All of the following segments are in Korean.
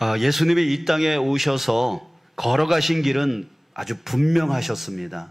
아, 예수님이 이 땅에 오셔서 걸어가신 길은 아주 분명하셨습니다.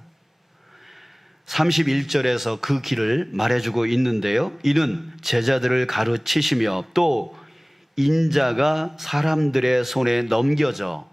31절에서 그 길을 말해주고 있는데요. 이는 제자들을 가르치시며 또 인자가 사람들의 손에 넘겨져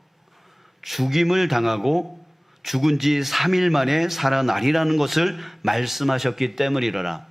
죽임을 당하고 죽은 지 3일 만에 살아나리라는 것을 말씀하셨기 때문이로라.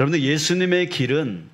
여러분들 예수님의 길은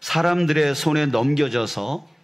사람들의 손에 넘겨져서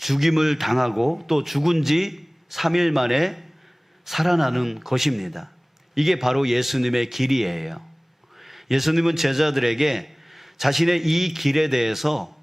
죽임을 당하고 또 죽은 지 3일 만에 살아나는 것입니다. 이게 바로 예수님의 길이에요. 예수님은 제자들에게 자신의 이 길에 대해서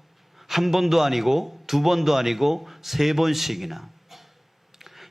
한 번도 아니고 두 번도 아니고 세 번씩이나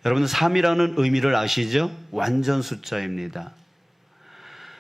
여러분 3이라는 의미를 아시죠? 완전 숫자입니다.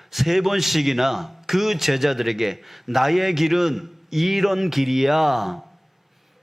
세 번씩이나 그 제자들에게 나의 길은 이런 길이야.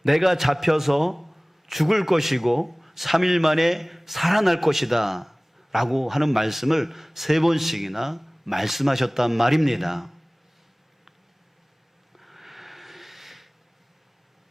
내가 잡혀서 죽을 것이고 3일 만에 살아날 것이다. 라고 하는 말씀을 세 번씩이나 말씀하셨단 말입니다.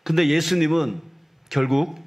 근데 예수님은 결국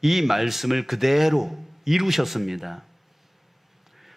이 말씀을 그대로 이루셨습니다.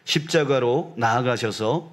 십자가로 나아가셔서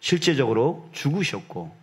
실제적으로 죽으셨고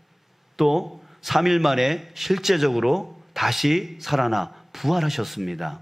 또 3일 만에 실제적으로 다시 살아나 부활하셨습니다.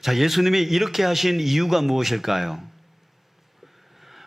자, 예수님이 이렇게 하신 이유가 무엇일까요?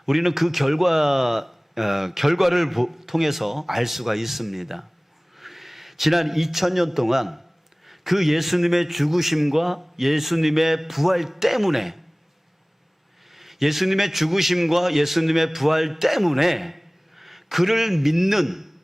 우리는 그 결과, 어, 결과를 보, 통해서 알 수가 있습니다. 지난 2000년 동안 그 예수님의 죽으심과 예수님의 부활 때문에 예수님의 죽으심과 예수님의 부활 때문에 그를 믿는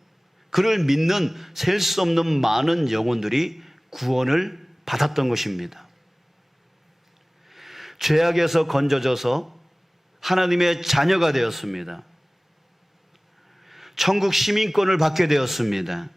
그를 믿는 셀 수 없는 많은 영혼들이 구원을 받았던 것입니다. 죄악에서 건져져서 하나님의 자녀가 되었습니다. 천국 시민권을 받게 되었습니다.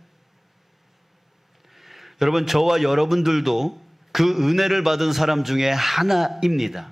여러분, 저와 여러분들도 그 은혜를 받은 사람 중에 하나입니다.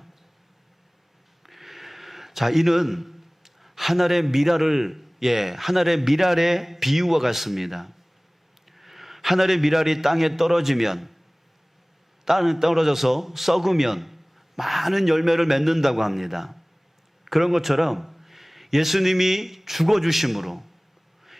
자, 이는 하늘의 미랄을, 예, 하늘의 미랄의 비유와 같습니다. 하늘의 미랄이 땅에 떨어지면, 땅에 떨어져서 썩으면 많은 열매를 맺는다고 합니다. 그런 것처럼 예수님이 죽어 주심으로,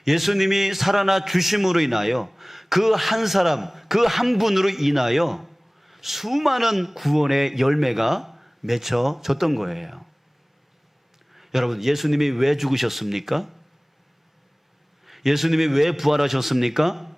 예수님이 살아나 주심으로 인하여 그 한 사람, 그 한 분으로 인하여 수많은 구원의 열매가 맺혀졌던 거예요. 여러분, 예수님이 왜 죽으셨습니까? 예수님이 왜 부활하셨습니까?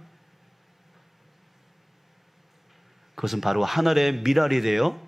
그것은 바로 하늘의 미랄이 되어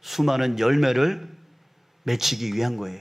수많은 열매를 맺히기 위한 거예요.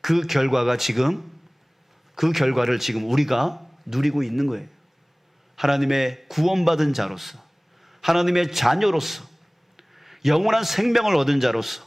그 결과가 지금, 그 결과를 지금 우리가 누리고 있는 거예요. 하나님의 구원받은 자로서, 하나님의 자녀로서, 영원한 생명을 얻은 자로서,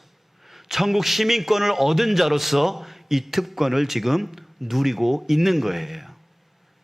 천국 시민권을 얻은 자로서 이 특권을 지금 누리고 있는 거예요.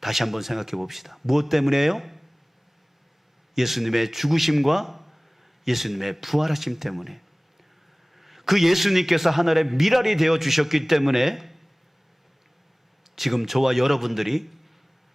다시 한번 생각해 봅시다. 무엇 때문에요? 예수님의 죽으심과 예수님의 부활하심 때문에. 그 예수님께서 하늘의 미랄이 되어 주셨기 때문에 지금 저와 여러분들이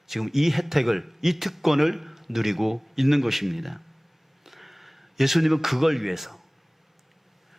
지금 이 혜택을, 이 특권을 누리고 있는 것입니다. 예수님은 그걸 위해서,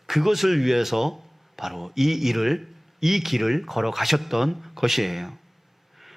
그것을 위해서 바로 이 일을, 이 길을 걸어가셨던 것이에요.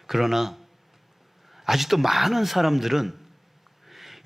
그러나 아직도 많은 사람들은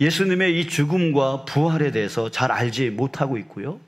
예수님의 이 죽음과 부활에 대해서 잘 알지 못하고 있고요.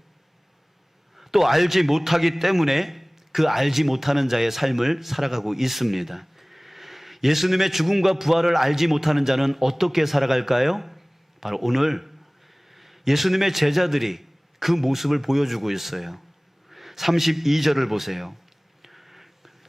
또 알지 못하기 때문에 그 알지 못하는 자의 삶을 살아가고 있습니다. 예수님의 죽음과 부활을 알지 못하는 자는 어떻게 살아갈까요? 바로 오늘 예수님의 제자들이 그 모습을 보여주고 있어요. 32절을 보세요.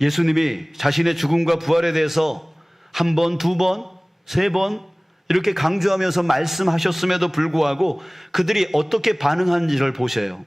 예수님이 자신의 죽음과 부활에 대해서 한 번, 두 번, 세 번, 이렇게 강조하면서 말씀하셨음에도 불구하고 그들이 어떻게 반응한지를 보세요.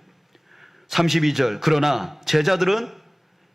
32절. 그러나 제자들은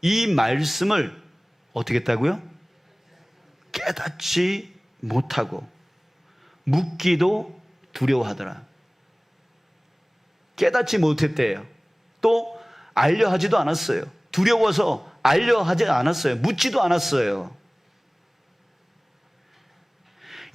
이 말씀을 어떻게 했다고요? 깨닫지 못하고 묻기도 두려워하더라. 깨닫지 못했대요. 또 알려 하지도 않았어요. 두려워서 알려 하지 않았어요. 묻지도 않았어요.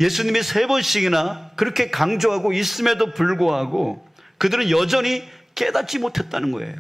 예수님이 세 번씩이나 그렇게 강조하고 있음에도 불구하고 그들은 여전히 깨닫지 못했다는 거예요.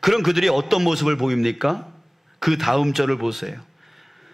그런 그들이 어떤 모습을 보입니까? 그 다음 절을 보세요.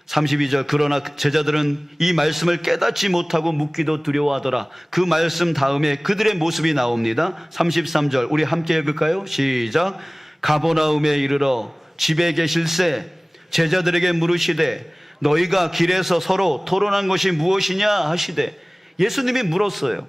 32절 그러나 제자들은 이 말씀을 깨닫지 못하고 묻기도 두려워하더라. 그 말씀 다음에 그들의 모습이 나옵니다. 33절 우리 함께 읽을까요? 시작. 가보나움에 이르러 집에 계실새 제자들에게 물으시되 너희가 길에서 서로 토론한 것이 무엇이냐 하시되 예수님이 물었어요.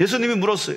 예수님이 물었어요.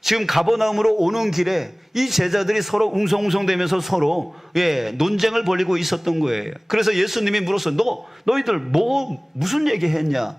지금 가버나움으로 오는 길에 이 제자들이 서로 웅성웅성대면서 서로 예, 논쟁을 벌이고 있었던 거예요. 그래서 예수님이 물었어요. 너 너희들 뭐 무슨 얘기했냐?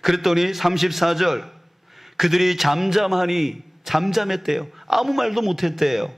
그랬더니 34절 그들이 잠잠하니 잠잠했대요. 아무 말도 못했대요.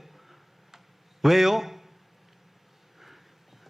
왜요?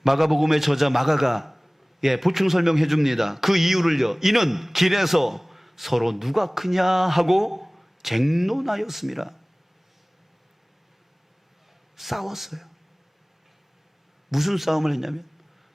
마가복음의 저자 마가가 예, 보충 설명해 줍니다. 그 이유를요. 이는 길에서 서로 누가 크냐 하고 쟁론하였습니다. 싸웠어요. 무슨 싸움을 했냐면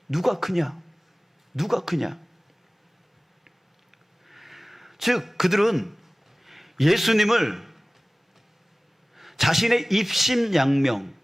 누가 크냐? 누가 크냐? 즉 그들은 예수님을 자신의 입심양명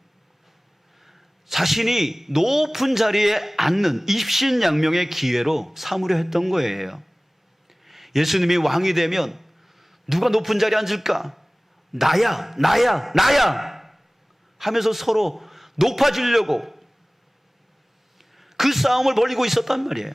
자신이 높은 자리에 앉는 입신양명의 기회로 삼으려 했던 거예요. 예수님이 왕이 되면 누가 높은 자리에 앉을까? 나야, 나야, 나야! 하면서 서로 높아지려고 그 싸움을 벌이고 있었단 말이에요.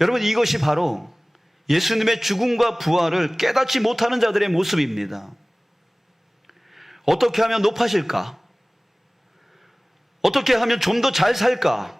여러분, 이것이 바로 예수님의 죽음과 부활을 깨닫지 못하는 자들의 모습입니다. 어떻게 하면 높아질까? 어떻게 하면 좀 더 잘 살까?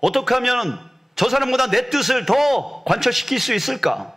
어떻게 하면 저 사람보다 내 뜻을 더 관철시킬 수 있을까?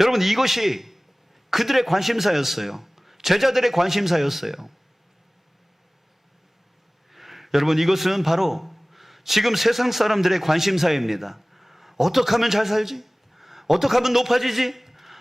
여러분, 이것이 그들의 관심사였어요. 제자들의 관심사였어요. 여러분, 이것은 바로 지금 세상 사람들의 관심사입니다. 어떻게 하면 잘 살지? 어떻게 하면 높아지지?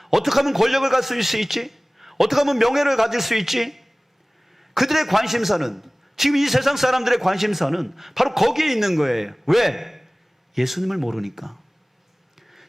어떻게 하면 권력을 가질 수 있지? 어떻게 하면 명예를 가질 수 있지? 그들의 관심사는 지금 이 세상 사람들의 관심사는 바로 거기에 있는 거예요. 왜? 예수님을 모르니까.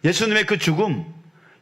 예수님의 그 죽음,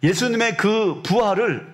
예수님의 그 부활을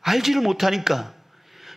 알지를 못하니까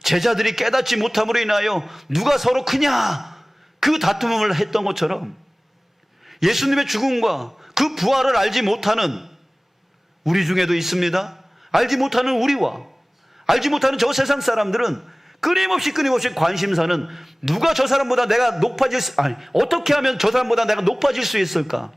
제자들이 깨닫지 못함으로 인하여 누가 서로 크냐 그 다툼을 했던 것처럼 예수님의 죽음과 그 부활을 알지 못하는 우리 중에도 있습니다. 알지 못하는 우리와 알지 못하는 저 세상 사람들은 끊임없이 끊임없이 관심사는 누가 저 사람보다 내가 높아질 수, 아니, 어떻게 하면 저 사람보다 내가 높아질 수 있을까?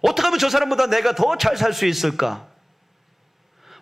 어떻게 하면 저 사람보다 내가 더 잘 살 수 있을까?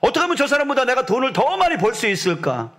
어떻게 하면 저 사람보다 내가 돈을 더 많이 벌 수 있을까?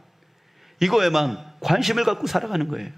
이거에만 관심을 갖고 살아가는 거예요.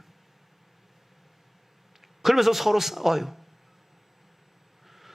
그러면서 서로 싸워요.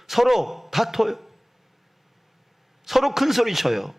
서로 다퉈요. 서로 큰 소리 쳐요.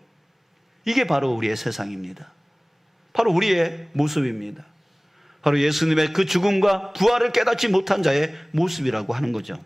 이게 바로 우리의 세상입니다. 바로 우리의 모습입니다. 바로 예수님의 그 죽음과 부활을 깨닫지 못한 자의 모습이라고 하는 거죠.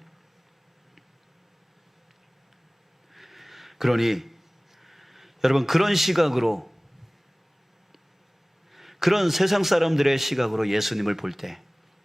그러니 여러분 그런 시각으로 그런 세상 사람들의 시각으로 예수님을 볼 때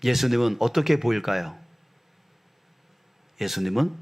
예수님은 어떻게 보일까요? 예수님은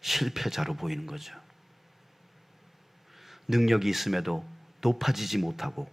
실패자로 보이는 거죠. 능력이 있음에도 높아지지 못하고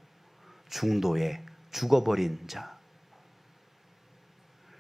중도에 죽어버린 자.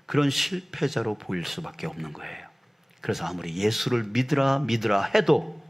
그런 실패자로 보일 수밖에 없는 거예요. 그래서 아무리 예수를 믿으라 믿으라 해도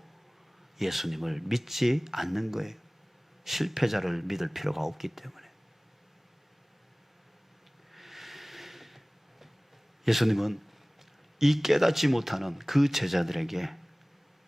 예수님을 믿지 않는 거예요. 실패자를 믿을 필요가 없기 때문에. 예수님은 이 깨닫지 못하는 그 제자들에게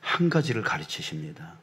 한 가지를 가르치십니다.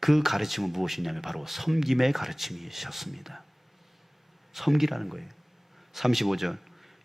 그 가르침은 무엇이냐면 바로 섬김의 가르침이셨습니다. 섬기라는 거예요. 35절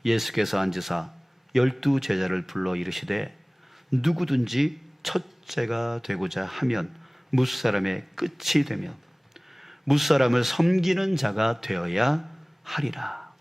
예수께서 앉으사 열두 제자를 불러 이르시되 누구든지 첫째가 되고자 하면 무사람의 끝이 되면 무사람을 섬기는 자가 되어야 하리라.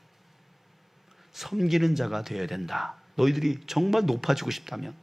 섬기는 자가 되어야 된다. 너희들이 정말 높아지고 싶다면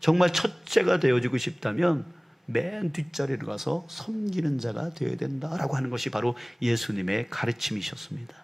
정말 첫째가 되어지고 싶다면 맨 뒷자리로 가서 섬기는 자가 되어야 된다라고 하는 것이 바로 예수님의 가르침이셨습니다.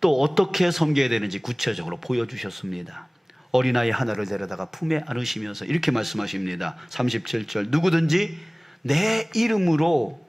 또 어떻게 섬겨야 되는지 구체적으로 보여주셨습니다. 어린아이 하나를 데려다가 품에 안으시면서 이렇게 말씀하십니다. 37절 누구든지 내 이름으로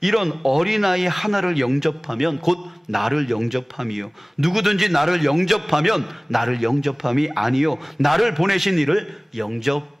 이런 어린아이 하나를 영접하면 곧 나를 영접함이요. 누구든지 나를 영접하면 나를 영접함이 아니요. 나를 보내신 이를 영접하니라.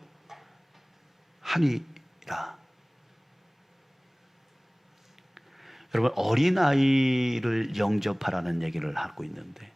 여러분, 어린아이를 영접하라는 얘기를 하고 있는데,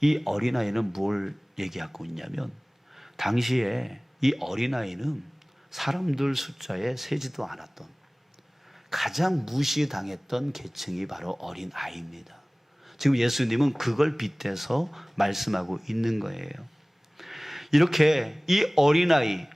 이 어린아이는 뭘 얘기하고 있냐면, 당시에 이 어린아이는 사람들 숫자에 세지도 않았던 가장 무시당했던 계층이 바로 어린 아이입니다. 지금 예수님은 그걸 빗대서 말씀하고 있는 거예요. 이렇게 이 어린아이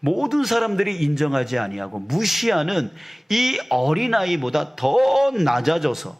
모든 사람들이 인정하지 아니하고 무시하는 이 어린아이보다 더 낮아져서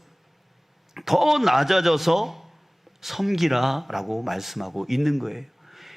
더 낮아져서 섬기라라고 말씀하고 있는 거예요.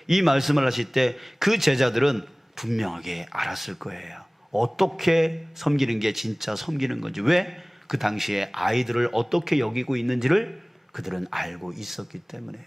이 말씀을 하실 때 그 제자들은 분명하게 알았을 거예요. 어떻게 섬기는 게 진짜 섬기는 건지, 왜 그 당시에 아이들을 어떻게 여기고 있는지를 그들은 알고 있었기 때문에요.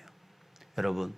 여러분,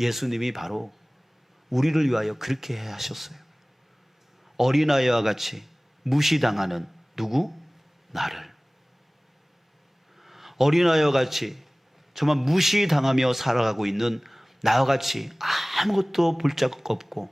예수님이 바로 우리를 위하여 그렇게 하셨어요. 어린아이와 같이 무시당하는 누구? 나를. 어린아이와 같이 정말 무시당하며 살아가고 있는 나와 같이 아무것도 볼자국 없고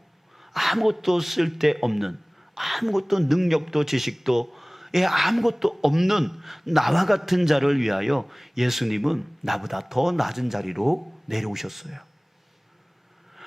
아무것도 쓸데없는 아무것도 능력도 지식도 예, 아무것도 없는 나와 같은 자를 위하여 예수님은 나보다 더 낮은 자리로 내려오셨어요.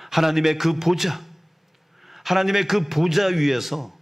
하나님의 그 보좌, 하나님의 그 보좌 위에서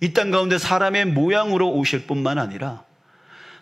이 땅 가운데 사람의 모양으로 오실 뿐만 아니라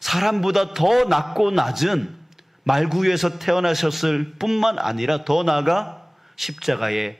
사람보다 더 낮고 낮은 말구에서 태어나셨을 뿐만 아니라 더 나아가 십자가에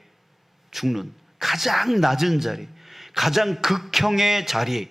죽는 가장 낮은 자리, 가장 극형의 자리,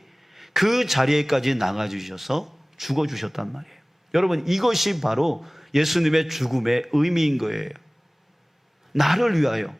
그 자리에까지 나가주셔서 죽어주셨단 말이에요. 여러분, 이것이 바로 예수님의 죽음의 의미인 거예요. 나를 위하여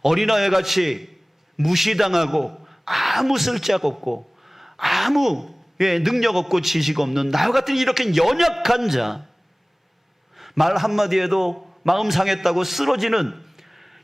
어린아이 같이 무시당하고 아무 쓸짝 없고 아무 예, 능력 없고 지식 없는 나와 같은 이렇게 연약한 자, 말 한마디에도 마음 상했다고 쓰러지는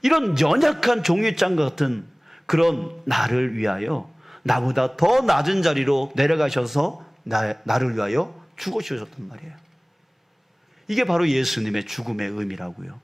이런 연약한 종이장 같은 그런 나를 위하여 나보다 더 낮은 자리로 내려가셔서 나, 나를 위하여 죽어주셨단 말이에요. 이게 바로 예수님의 죽음의 의미라고요.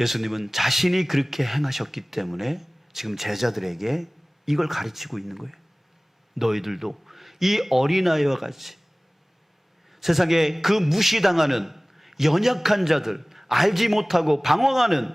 예수님은 자신이 그렇게 행하셨기 때문에 지금 제자들에게 이걸 가르치고 있는 거예요. 너희들도 이 어린아이와 같이 세상에 그 무시당하는 연약한 자들, 알지 못하고 방황하는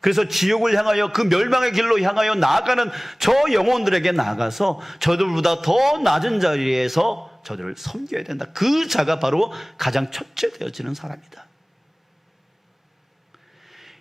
그래서 지옥을 향하여 그 멸망의 길로 향하여 나아가는 저 영혼들에게 나가서 저들보다 더 낮은 자리에서 저들을 섬겨야 된다. 그 자가 바로 가장 첫째 되어지는 사람이다.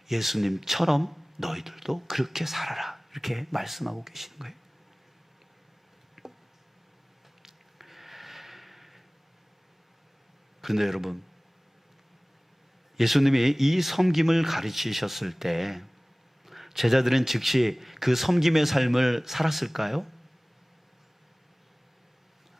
예수님처럼 너희들도 그렇게 살아라. 이렇게 말씀하고 계시는 거예요. 그런데 여러분, 예수님이 이 섬김을 가르치셨을 때 제자들은 즉시 그 섬김의 삶을 살았을까요?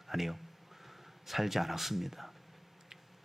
아니요. 살지 않았습니다.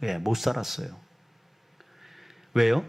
왜? 못 살았어요. 왜요?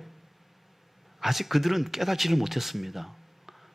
아직 그들은 깨닫지를 못했습니다.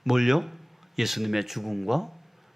뭘요? 예수님의 죽음과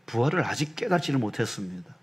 부활을 아직 깨닫지를 못했습니다.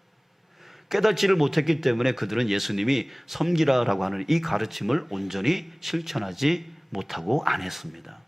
깨닫지를 못했기 때문에 그들은 예수님이 섬기라라고 하는 이 가르침을 온전히 실천하지 못하고 안 했습니다.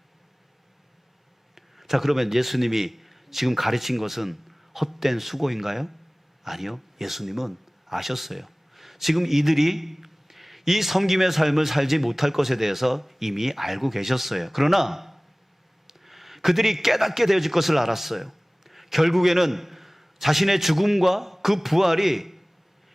자, 그러면 예수님이 지금 가르친 것은 헛된 수고인가요? 아니요. 예수님은 아셨어요. 지금 이들이 이 섬김의 삶을 살지 못할 것에 대해서 이미 알고 계셨어요. 그러나 그들이 깨닫게 되어질 것을 알았어요. 결국에는 자신의 죽음과 그 부활이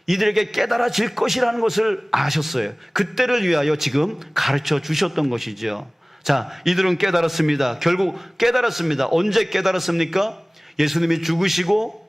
이들에게 깨달아질 것이라는 것을 아셨어요. 그때를 위하여 지금 가르쳐 주셨던 것이죠. 자, 이들은 깨달았습니다. 결국 깨달았습니다. 언제 깨달았습니까? 예수님이 죽으시고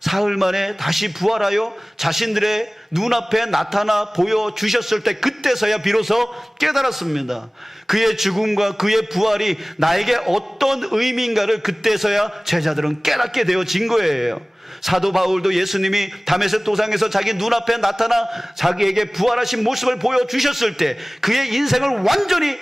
사흘 만에 다시 부활하여 자신들의 눈앞에 나타나 보여주셨을 때 그때서야 비로소 깨달았습니다. 그의 죽음과 그의 부활이 나에게 어떤 의미인가를 그때서야 제자들은 깨닫게 되어진 거예요. 사도 바울도 예수님이 담에색 도상에서 자기 눈앞에 나타나 자기에게 부활하신 모습을 보여주셨을 때 그의 인생을 완전히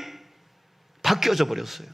바뀌어져 버렸어요.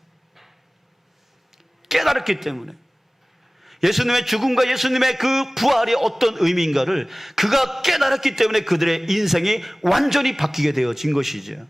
깨달았기 때문에. 예수님의 죽음과 예수님의 그 부활이 어떤 의미인가를 그가 깨달았기 때문에 그들의 인생이 완전히 바뀌게 되어진 것이죠.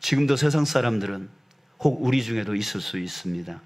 지금도 세상 사람들은 혹 우리 중에도 있을 수 있습니다.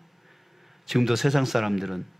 지금도 세상 사람들은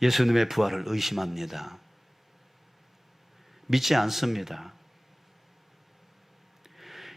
예수님의 부활을 의심합니다. 믿지 않습니다.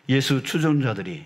예수 추종자들이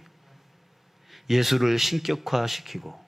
예수를 신격화시키고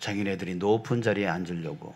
자기네들이 높은 자리에 앉으려고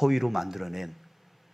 허위로 만들어낸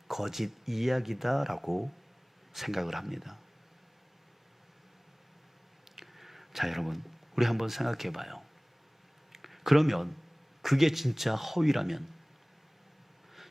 거짓 이야기다라고 생각을 합니다. 자, 여러분, 우리 한번 생각해 봐요. 그러면 그게 진짜 허위라면,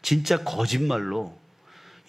진짜 거짓말로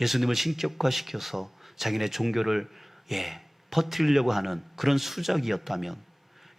예수님을 신격화시켜서 자기네 종교를 예, 퍼뜨리려고 하는 그런 수작이었다면,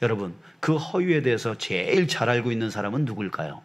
여러분, 그 허위에 대해서 제일 잘 알고 있는 사람은 누굴까요?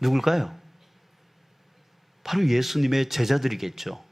누굴까요? 바로 예수님의 제자들이겠죠.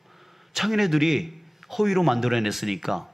창인애들이 허위로 만들어냈으니까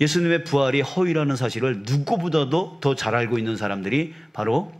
예수님의 부활이 허위라는 사실을 누구보다도 더 잘 알고 있는 사람들이 바로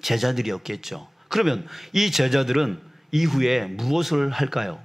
제자들이었겠죠. 그러면 이 제자들은 이후에 무엇을 할까요?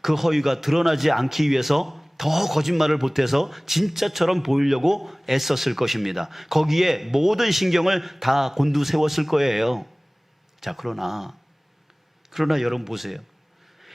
그 허위가 드러나지 않기 위해서 더 거짓말을 보태서 진짜처럼 보이려고 애썼을 것입니다. 거기에 모든 신경을 다 곤두세웠을 거예요. 자, 그러나, 그러나 여러분 보세요.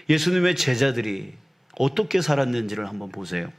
예수님의 제자들이 어떻게 살았는지를 한번 보세요.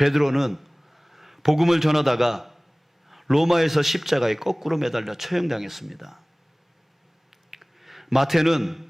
베드로는 복음을 전하다가 로마에서 십자가에 거꾸로 매달려 처형당했습니다. 마태는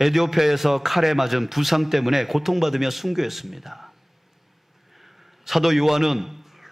에디오피아에서 칼에 맞은 부상 때문에 고통받으며 순교했습니다. 사도 요한은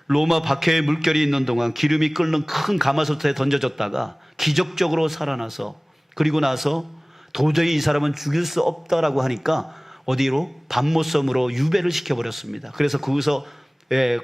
로마 박해의 물결이 있는 동안 기름이 끓는 큰 가마솥에 던져졌다가 기적적으로 살아나서 그리고 나서 도저히 이 사람은 죽일 수 없다라고 하니까 어디로 밤모섬으로 유배를 시켜버렸습니다. 그래서 거기서 예,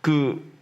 그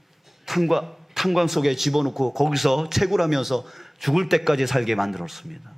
탄광, 탄광 속에 집어넣고 거기서 채굴하면서 죽을 때까지 살게 만들었습니다.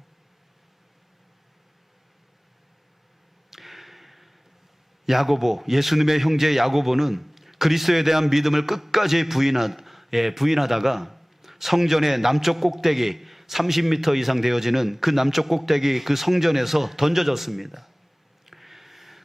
야고보, 예수님의 형제 야고보는 그리스도에 대한 믿음을 끝까지 부인하, 예, 부인하다가 성전의 남쪽 꼭대기 30m 이상 되어지는 그 남쪽 꼭대기 그 성전에서 던져졌습니다.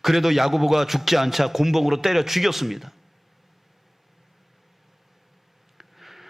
그래도 야고보가 죽지 않자 곤봉으로 때려 죽였습니다.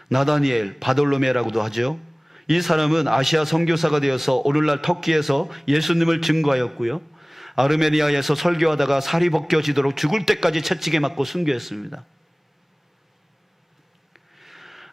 나다니엘, 바돌로메라고도 하죠. 이 사람은 아시아 선교사가 되어서 오늘날 터키에서 예수님을 증거하였고요. 아르메니아에서 설교하다가 살이 벗겨지도록 죽을 때까지 채찍에 맞고 순교했습니다.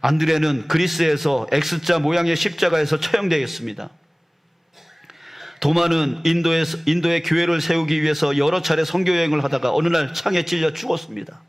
안드레는 그리스에서 X자 모양의 십자가에서 처형되었습니다. 도마는 인도의 교회를 세우기 위해서 여러 차례 선교 여행을 하다가 어느 날 창에 찔려 죽었습니다.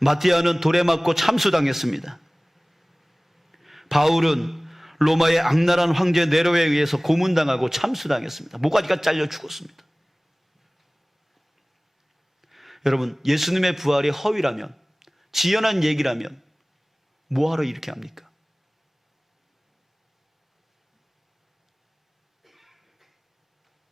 마티아는 돌에 맞고 참수당했습니다. 바울은 로마의 악랄한 황제 네로에 의해서 고문당하고 참수당했습니다. 모가지가 잘려 죽었습니다. 여러분, 예수님의 부활이 허위라면, 지연한 얘기라면, 뭐하러 이렇게 합니까?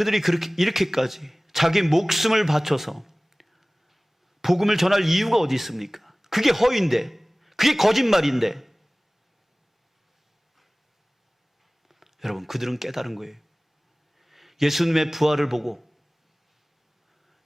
그들이 그렇게, 이렇게까지 자기 목숨을 바쳐서 복음을 전할 이유가 어디 있습니까? 그게 허위인데, 그게 거짓말인데. 여러분, 그들은 깨달은 거예요. 예수님의 부활을 보고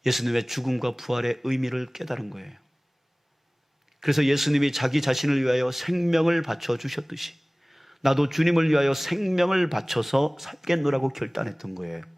예수님의 죽음과 부활의 의미를 깨달은 거예요. 그래서 예수님이 자기 자신을 위하여 생명을 바쳐 주셨듯이 나도 주님을 위하여 생명을 바쳐서 살겠노라고 결단했던 거예요.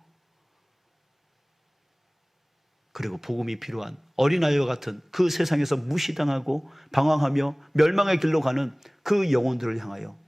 그리고 복음이 필요한 어린아이와 같은 그 세상에서 무시당하고 방황하며 멸망의 길로 가는 그 영혼들을 향하여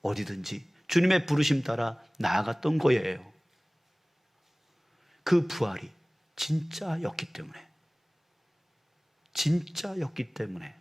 어디든지 주님의 부르심 따라 나아갔던 거예요. 그 부활이 진짜였기 때문에. 진짜였기 때문에.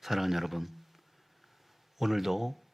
사랑하는 여러분, 오늘도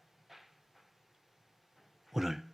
오늘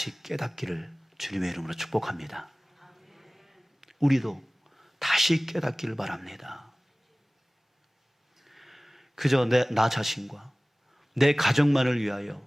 다시 깨닫기를 주님의 이름으로 축복합니다. 우리도 다시 깨닫기를 바랍니다. 그저 내, 나 자신과 내 가정만을 위하여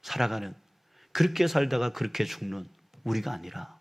살아가는 그렇게 살다가 그렇게 죽는 우리가 아니라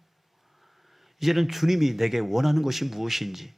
이제는 주님이 내게 원하는 것이 무엇인지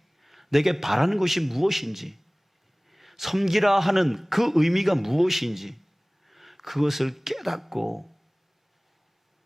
내게 바라는 것이 무엇인지 섬기라 하는 그 의미가 무엇인지 그것을 깨닫고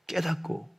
깨닫고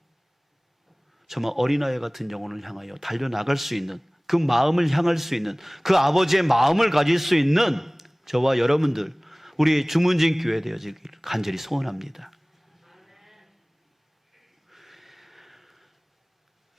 정말 어린아이 같은 영혼을 향하여 달려나갈 수 있는 그 마음을 향할 수 있는 그 아버지의 마음을 가질 수 있는 저와 여러분들 우리 주문진 교회 되어지기를 간절히 소원합니다.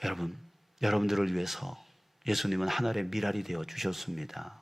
여러분, 여러분들을 위해서 예수님은 하늘의 미랄이 되어 주셨습니다.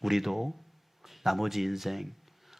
우리도 나머지 인생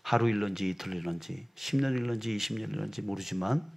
하루 일런지 이틀 일런지 10년 일런지 20년 일런지 모르지만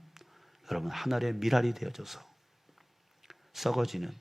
여러분 하늘의 미랄이 되어져서 썩어지는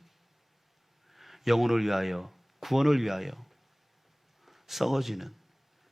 영혼을 위하여 구원을 위하여 썩어지는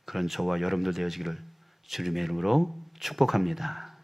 그런 저와 여러분들 되어지기를 주님의 이름으로 축복합니다.